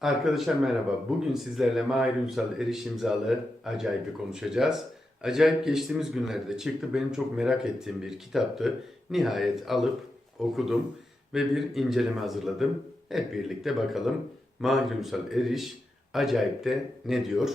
Arkadaşlar merhaba. Bugün sizlerle Mahir Ünsal Eriş imzalı Acayip'i konuşacağız. Acayip geçtiğimiz günlerde çıktı. Benim çok merak ettiğim bir kitaptı. Nihayet alıp okudum ve bir inceleme hazırladım. Hep birlikte bakalım Mahir Ünsal Eriş Acayip'te ne diyor?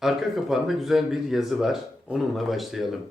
Arka kapağında güzel bir yazı var. Onunla başlayalım.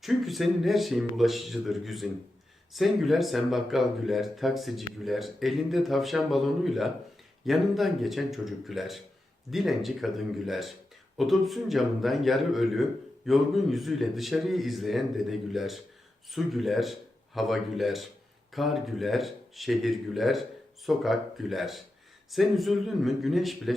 Çünkü senin her şeyin bulaşıcıdır Güzin. Sen gülersen bakkal güler, taksici güler, elinde tavşan balonuyla yanından geçen çocuk güler. Dilenci kadın güler. Otobüsün camından yarı ölü, yorgun yüzüyle dışarıyı izleyen dede güler. Su güler, hava güler. Kar güler, şehir güler, sokak güler. Sen üzüldün mü güneş bile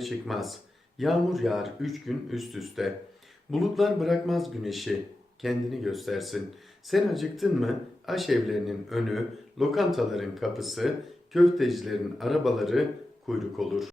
çıkmaz. Yağmur yağar üç gün üst üste. Bulutlar bırakmaz güneşi, kendini göstersin. Sen acıktın mı aş evlerinin önü, lokantaların kapısı, köftecilerin arabaları kuyruk olur.